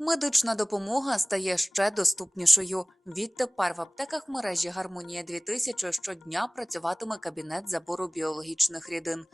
Медична допомога стає ще доступнішою. Відтепер в аптеках мережі Гармонія 2000 щодня працюватиме кабінет забору біологічних рідин.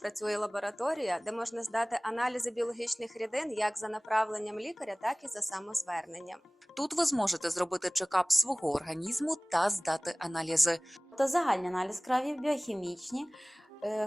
Працює лабораторія, де можна здати аналізи біологічних рідин як за направленням лікаря, так і за самозверненням. Тут ви зможете зробити чекап свого організму та здати аналізи. Тобто загальний аналіз крові, біохімічні,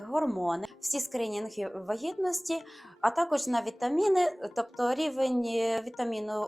гормони, всі скринінги вагітності, а також на вітаміни, тобто рівень е, вітаміну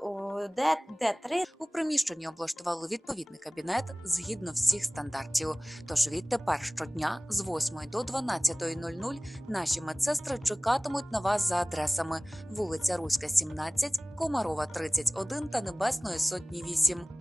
Д, Д3, У приміщенні облаштували відповідний кабінет згідно всіх стандартів. Тож відтепер щодня з 8 до 12.00 наші медсестри чекатимуть на вас за адресами вулиця Руська, 17, Комарова, 31 та Небесної Сотні 8.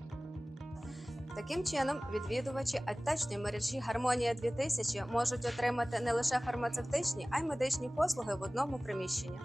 Таким чином, відвідувачі аптечної мережі Гармонія 2000 можуть отримати не лише фармацевтичні, а й медичні послуги в одному приміщенні.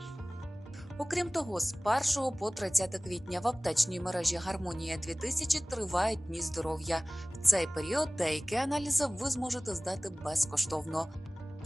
Окрім того, з 1 по 30 квітня в аптечній мережі Гармонія 2000 тривають дні здоров'я. В цей період деякі аналізи ви зможете здати безкоштовно.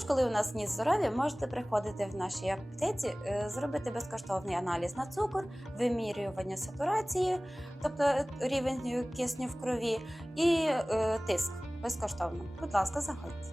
Коли у нас дні здоров'я, можете приходити в нашій аптеці, е, зробити безкоштовний аналіз на цукор, вимірювання сатурації, тобто е, рівень кисню в крові, і е, тиск безкоштовно. Будь ласка, заходьте.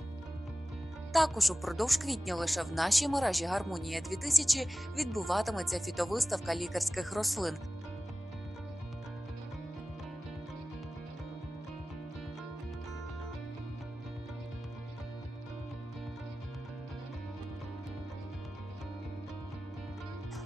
Також упродовж квітня лише в нашій мережі Гармонія 2000 відбуватиметься фітовиставка лікарських рослин.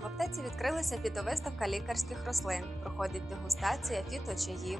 В аптеці відкрилася фітовиставка лікарських рослин. Проходить дегустація фіточаїв.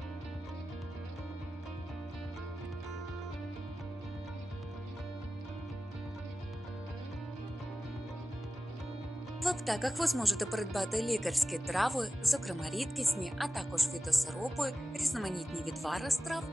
В аптеках ви зможете придбати лікарські трави, зокрема рідкісні, а також фітосиропи, різноманітні відвари з трав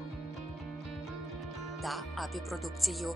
та апіпродукцію.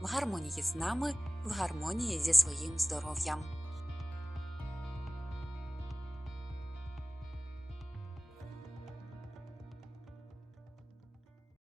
В гармонії з нами, в гармонії зі своїм здоров'ям.